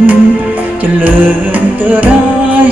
ม จะลืมเธอได้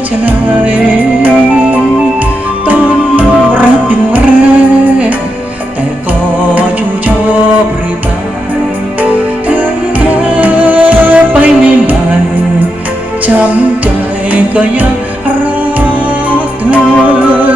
ชะไหนต้นรักเป็นแรก แต่ก็ชูชอบรีบายถึงเธอไปไม่ใหม่ช้ำใจก็ยังรักเธอ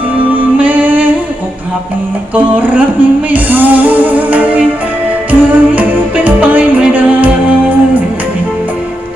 ถึงแม้อกหักก็รักไม่หายถึง เป็นไปไม่ได้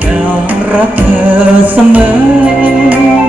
อยากรักเธอเสมอ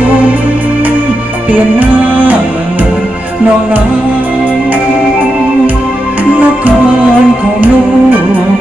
คนเปลี่ยนหน้าเหมือนน้องน้ำนครของลูก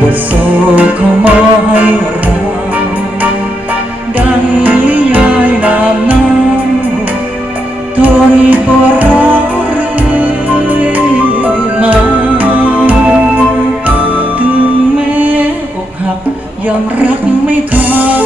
บทโศกเขามาให้เราดังนิยายนามน้ำทนปวดร้าวเรื่อยมาถึงแม้อกหักยังรักไม่คาย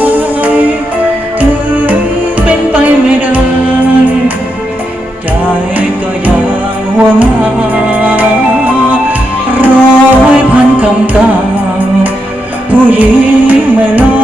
ไม่เล่า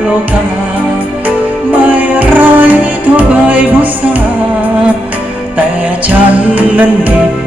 โลกาไม่ไรเท่าใบพุทราแต่ฉันนั้นมี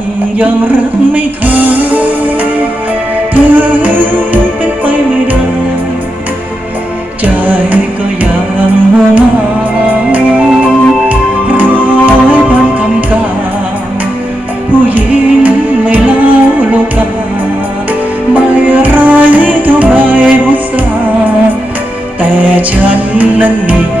ไร